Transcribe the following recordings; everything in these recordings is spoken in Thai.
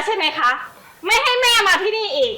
แล้วใช่ไหมคะ ไม่ให้แม่มาที่นี่อีก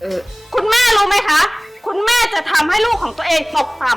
เออ คุณแม่รู้ไหมคะ คุณแม่จะทำให้ลูกของตัวเองตกต่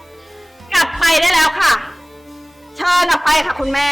ำกลับไปได้แล้วค่ะ เชิญออกไปค่ะ คุณแม่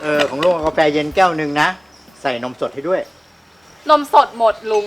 เออของลุงเอากาแฟเย็นแก้วหนึ่งนะ ใส่นมสดให้ด้วย นมสดหมดลุง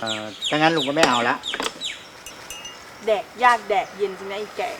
เออถ้างั้นลุงก็ไม่เอาละ แดกยากแดกเย็นจริงนะไอ้แก่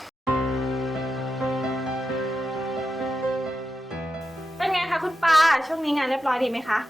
เป็นไงคะคุณปาช่วงนี้งานเรียบร้อยดีไหมคะ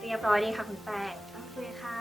เรียบร้อยดีค่ะคุณแป้งโอเคค่ะ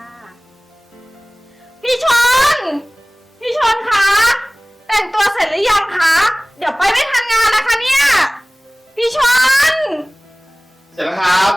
พี่ชน พี่ชนคะแต่งตัวเสร็จหรือยังคะเดี๋ยวไปไม่ทันงานนะคะเนี่ย พี่ชน เสร็จแล้วครับ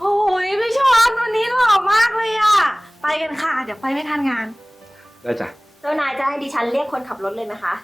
โอ้ยพี่ชนวันนี้หล่อมากเลยอะไปกันค่ะ เดี๋ยวไปไม่ทันงาน ได้จ้ะ เจ้านายจะให้ดิฉันเรียกคนขับรถเลยไหมคะ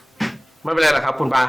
ไม่เป็นไรหรอกครับ คุณปา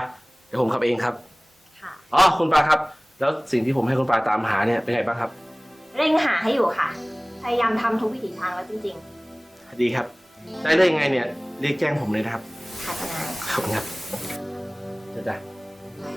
เดี๋ยวผมขับเองครับ ค่ะ อ๋อ คุณปาครับ แล้วสิ่งที่ผมให้คุณปาตามหาเนี่ยเป็นไงบ้างครับ เร่งหาให้อยู่ค่ะ พยายามทำทุกวิถีทางแล้วจริงดีครับ ได้ได้ยังไงเนี่ยเรียกแจ้งผมเลยนะครับๆ ค่ะเจ้านายขอบคุณครับเดี๋ยวจ้ะ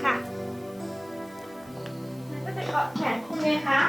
ค่ะแล้วก็จะเกาะแขนคุณไงคะ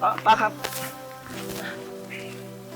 เออป้าครับ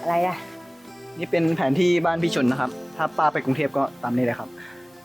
อะไรอะนี่เป็นแผนที่บ้านพี่ชนนะครับ ถ้าป้าไปกรุงเทพก็ตามนี้เลยครับ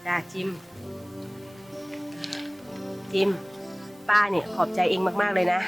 จ้าจิม จิม ป้าเนี่ยขอบใจเองมาก ๆ เลยนะ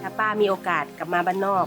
ถ้าป้ามีโอกาสกลับมาบ้านนอก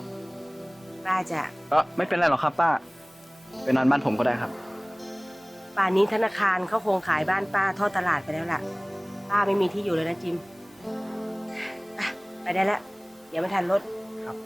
ป้าจะก็ไม่เป็นไรหรอกครับ ป้าไปนอนบ้านผมก็ได้ครับ ป่านนี้ธนาคารเขาคงขายบ้านป้าทอดตลาดไปแล้วล่ะ ป้าไม่มีที่อยู่เลยนะจิมอะไปได้แล้ว เดี๋ยวไม่ทันรถครับ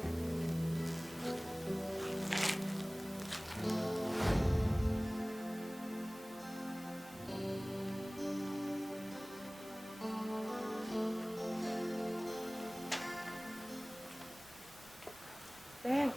แป้ง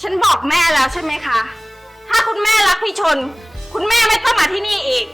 ฉันบอกแม่แล้วใช่ไหมคะ ถ้าคุณแม่รักพี่ชน คุณแม่ไม่ต้องมาที่นี่อีก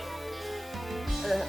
เออ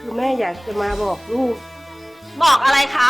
คือแม่อยากจะมาบอกลูก บอกอะไรคะ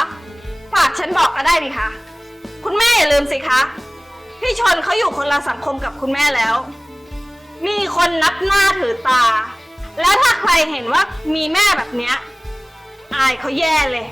ฝากฉันบอกก็ได้ดิคะคุณแม่อย่าลืมสิคะ พี่ชนเขาอยู่คนละสังคมกับคุณแม่แล้ว มีคนนับหน้าถือตา แล้วถ้าใครเห็นว่ามีแม่แบบเนี้ย อายเขาแย่เลย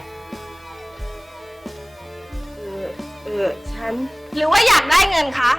เออ เออ ฉัน หรือว่าอยากได้เงินคะ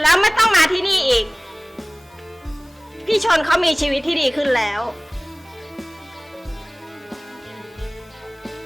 แล้วไม่ต้องมาที่นี่อีก พี่ชนเขามีชีวิตที่ดีขึ้นแล้ว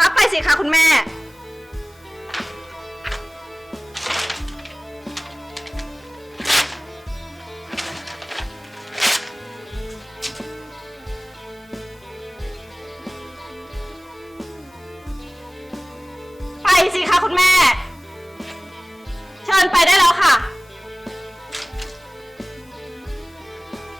รับไปสิคะคุณแม่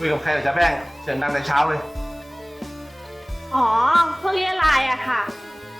คุยกับใครเหรอจ๊ะแป้งเสียงดังแต่เช้าเลย อ๋อเพื่อเรียลายอะค่ะ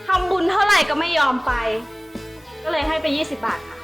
ทำบุญเท่าไหร่ก็ไม่ยอมไป ก็เลยให้ไป 20 บาทค่ะ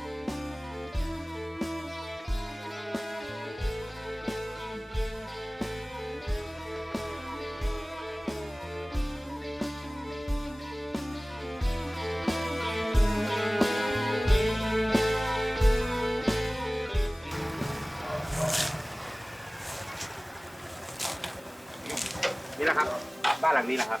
บ้านหลังนี้แหละครับ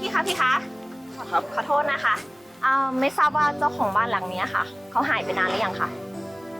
พี่คะพี่คะขอขอโทษนะคะเอ่อไม่ทราบว่าเจ้าของบ้านหลังนี้ค่ะ เขาหายไปนานหรือยังคะ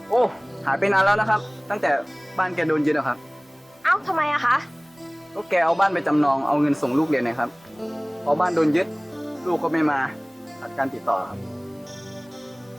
โอ้หายไปนานแล้วนะครับ ตั้งแต่บ้านแกโดนยึดอะครับเอ้าทำไมอะคะก็แกเอาบ้านไปจำนองเอาเงินส่งลูกเรียนนะครับพอบ้านโดนยึดลูกก็ไม่มาขาดการติดต่อครับ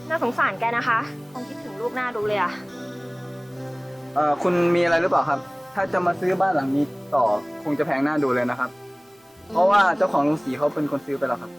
น่าสงสารแกนะคะคงคิดถึงลูกหน้าดูเลยอะ เอ่อคุณมีอะไรหรือเปล่าครับ ถ้าจะมาซื้อบ้านหลังนี้ต่อคงจะแพงหน้าดูเลยนะครับ เพราะว่าเจ้าของโรงสีเขาเป็นคนซื้อไปแล้วครับ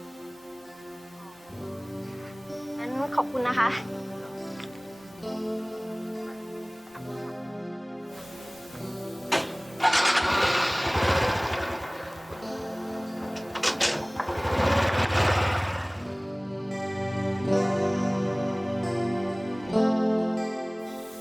งั้นขอบคุณนะคะ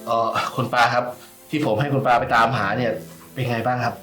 เออคุณปาครับ ที่ผมให้คุณปาไปตามหาเนี่ย เป็นไงบ้างครับ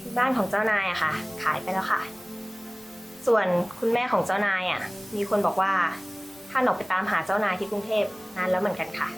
ที่บ้านของเจ้านายอะค่ะ ขายไปแล้วค่ะ ส่วนคุณแม่ของเจ้านายอะมีคนบอกว่าท่านออกไปตามหาเจ้านายที่กรุงเทพนานแล้วเหมือนกันค่ะ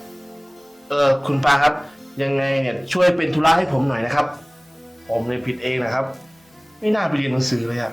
เออคุณปาครับ ยังไงเนี่ยช่วยเป็นธุระให้ผมหน่อยนะครับ ผมเลยผิดเองนะครับ ไม่น่าไปเรียนหนังสือเลยอะ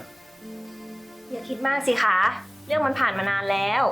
อย่าคิดมากสิคะเรื่องมันผ่านมานานแล้ว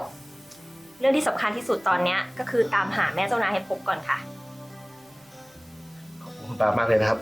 เรื่องที่สำคัญที่สุดตอนเนี้ยก็คือตามหาแม่เจ้านายให้พบก่อนค่ะขอบ คุณปามากเลยนะครับ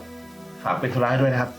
ฝากเป็นธุระให้ด้วยนะครับ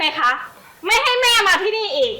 ไหมคะ ไม่ให้แม่มาที่นี่อีก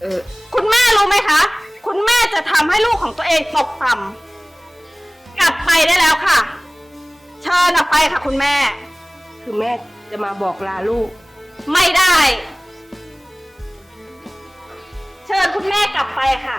เออ คุณแม่รู้ไหมคะ คุณแม่จะทำให้ลูกของตัวเองตกต่ำกลับไปได้แล้วค่ะ เชิญออกไปค่ะ คุณแม่ คือแม่จะมาบอกลาลูก ไม่ได้ เชิญคุณแม่กลับไปค่ะ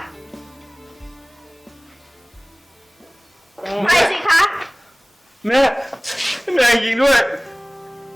ไปสิคะ แม่แม่จริงด้วย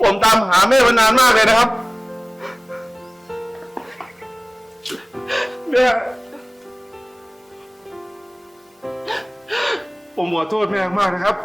ผมตามหาแม่มานานมากเลยนะครับ แม่ผมขอโทษแม่มากนะครับ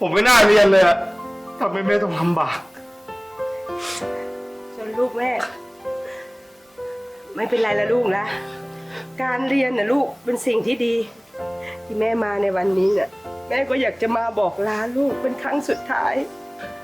ผมไม่น่าเรียนเลยอะทำให้แม่ต้องลำบาก ส่วนลูกแม่ ไม่เป็นไรละลูกนะ การเรียนนะลูกเป็นสิ่งที่ดี ที่แม่มาในวันนี้เนี่ยแม่ก็อยากจะมาบอกลาลูกเป็นครั้งสุดท้าย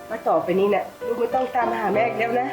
ว่าต่อไปนี้เนี่ยลูกไม่ต้องตามหาแม่อีกแล้วนะ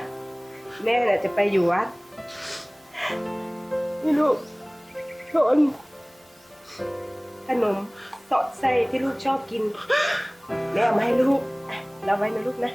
แม่น่ะจะไปอยู่วัด นี่ลูกชนขนมสอดไส้ที่ลูกชอบกินแม่เอามาให้ลูกเราไว้นะลูกนะ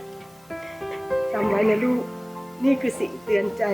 จำไว้นะลูก นี่คือสิ่งเตือนใจ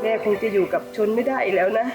แม่คงจะอยู่กับชนไม่ได้อีกแล้วนะ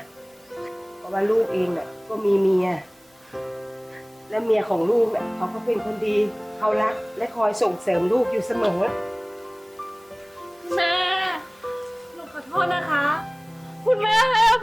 เพราะว่าลูกเองน่ะ ก็มีเมีย และเมียของลูกน่ะเขาก็เป็นคนดี เขารักและคอยส่งเสริมลูกอยู่เสมอ แม่หนูขอโทษนะคะ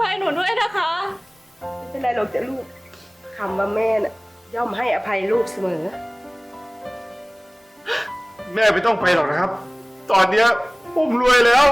ภัยหนูด้วยนะคะ ไม่เป็นไรหรอกจ้ะลูกคำว่าแม่น่ะย่อมให้อภัยลูกเสมอ แม่ไม่ต้องไปหรอกนะครับ ตอนเนี้ยผมรวยแล้ว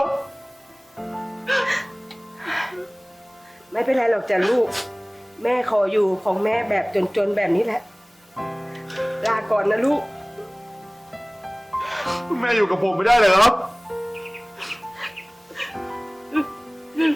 ไม่เป็นไรหรอกจ้ะลูก แม่ขออยู่ของแม่แบบจนๆแบบนี้แหละ ลาก่อนนะลูก แม่อยู่กับผมไม่ได้เลยครับ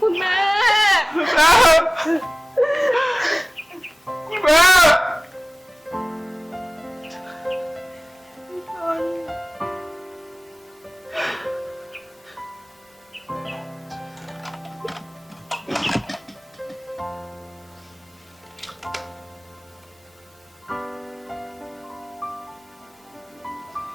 คุณแม่แม่แม่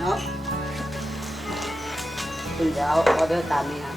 เนาะคุณจะเอาออเดอร์ตามนี้นะ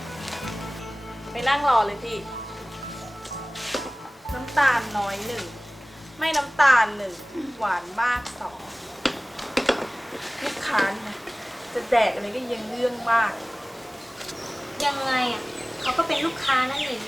ไปนั่งรอเลยพี่ น้ำตาลน้อยหนึ่ง ไม่น้ำตาลหนึ่ง หวานมากสองลูกค้านี่นะจะแดกอะไรก็ยังเรื่องมาก ยังไงอะเขาก็เป็นลูกค้านั่นเอง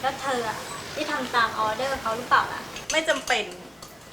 แล้วเธออะที่ทำตามออเดอร์เขาหรือเปล่าล่ะ ไม่จำเป็น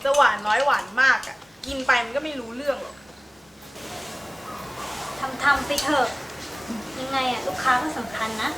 จะหวานน้อยหวานมากอะ่ะ กินไปมันก็ไม่รู้เรื่องหรอก ทำไปเถอะ ยังไงอะลูกค้าก็สำคัญนะ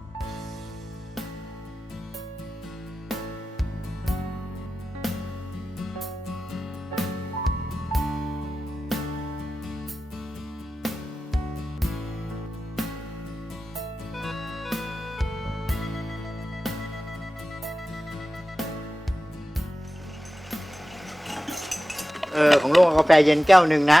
ฟเย็นแก้วหนึ่งนะ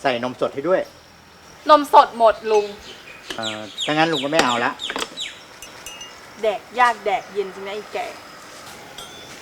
ใส่นมสดให้ด้วยนมสดหมดลุง เออถ้างั้นลุงก็ไม่เอาละ แดกยากแดกเย็นจริงนะไอ้แก่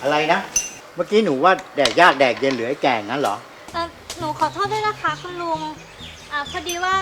อะไรนะ เมื่อกี้หนูว่าแดกยากแดกเย็นหรือไอ้แก่งั้นเหรอ เอ่อหนูขอโทษด้วยนะคะคุณลุงอ่าพอดีว่า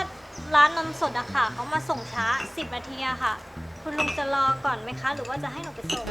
ร้านนมสดอะค่ะเขามาส่งช้า 10 นาทีอะค่ะ คุณลุงจะรอก่อนไหมคะ หรือว่าจะให้หนูไปส่ง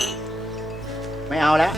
ไม่เอาแล้ว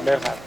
ออเดอร์ครับ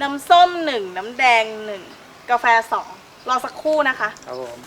น้ำส้มหนึ่งน้ำแดงหนึ่งกาแฟสองรอสักครู่นะคะ ครับผม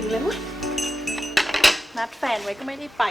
ริงๆเลยเว้ยนัดแฟนไว้ก็ไม่ได้ไป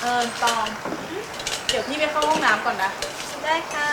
เออตอง เดี๋ยวพี่ไปเข้าห้องน้ำก่อนนะ ได้ค่ะ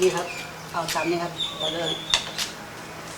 นี่ครับ เอาตามนี้ครับออเดอร์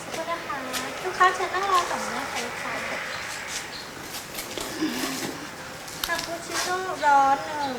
ขอโทษนะคะลูก ค้าเชิญนั่งรอสองนาทีค่ะคาปูชิโน่ร้อนหนึ่ง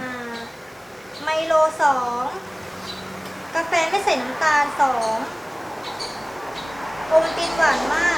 อ่าไมโลสองกาแฟไม่ใส่น้ำตาลสองโอวัลตินหวานมาก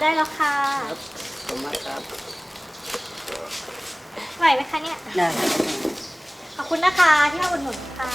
ได้แล้วค่ะขอบคุณมากครับไหวไหมคะเนี่ย ได้ครับขอบคุณนะคะที่มาอุดหนุนค่ะ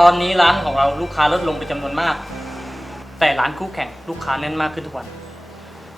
ตอนนี้ร้านของเราลูกค้าลดลงเป็นจำนวนมาก แต่ร้านคู่แข่งลูกค้าแน่นมากขึ้นทุกวัน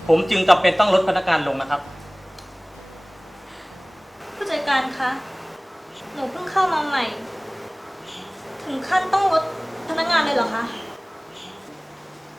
ผมจึงจำเป็นต้องลดพนักงานลงนะครับผู้จัด การคะ หนูเพิ่งเข้ามาใหม่ ถึงขั้นต้องลดพนักงานเลยเหรอคะ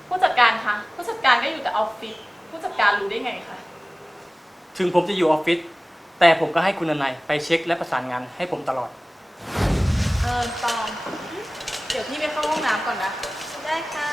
ผู้จัดการคะ ผู้จัดการก็อยู่แต่ออฟฟิศ ผู้จัดการรู้ได้ไงคะ ถึงผมจะอยู่ออฟฟิศแต่ผมก็ให้คุณนายไปเช็คและประสานงานให้ผมตลอด เออตอง เดี๋ยวพี่ไปเข้าห้องน้ำก่อนนะ ได้ค่ะ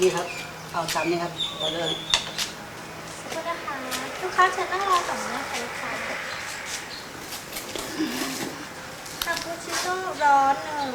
นี่ครับ เอาตามนี้ครับออเดอร์ขอโทษนะคะลูกค้าเชิญนั่งรอก่อนนะคะลูกค้าคาปูชิโน่ร้อนหนึ่ง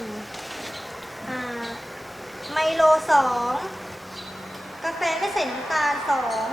อ่าไมโลสองกาแฟไม่ใส่น้ำตาลสอง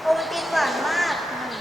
โอวัลตินหวานมากหนึ่ง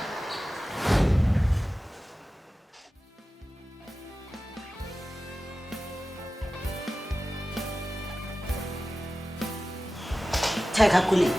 ใช่ครับคุณหลิง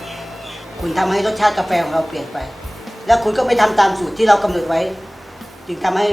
คุณทำให้รสชาติกาแฟของเราเปลี่ยนไป แล้วคุณก็ไม่ทำตามสูตรที่เรากำหนดไว้ จึงทำให้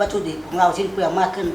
วัตถุดิบของเราสิ้นเปลืองมากขึ้น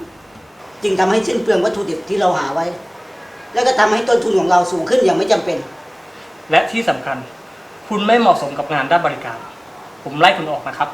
จึงทำให้สิ้นเปลืองวัตถุดิบที่เราหาไว้ แล้วก็ทำให้ต้นทุนของเราสูงขึ้นอย่างไม่จำเป็น และที่สำคัญ คุณไม่เหมาะสมกับงานด้านบริการ ผมไล่คุณออกนะครับ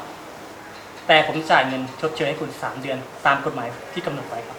แต่ผมจ่ายเงินชดเชยให้คุณ 3 เดือน ตามกฎหมายที่กำหนดไว้ครับ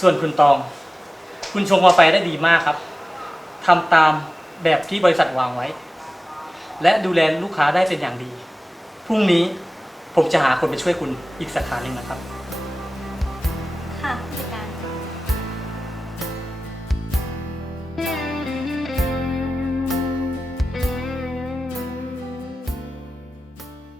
ส่วนคุณตอง คุณชงกาแฟได้ดีมากครับ ทำตามแบบที่บริษัทวางไว้ และดูแลลูกค้าได้เป็นอย่างดี พรุ่งนี้ผมจะหาคนไปช่วยคุณอีกสาขาหนึ่งนะครับ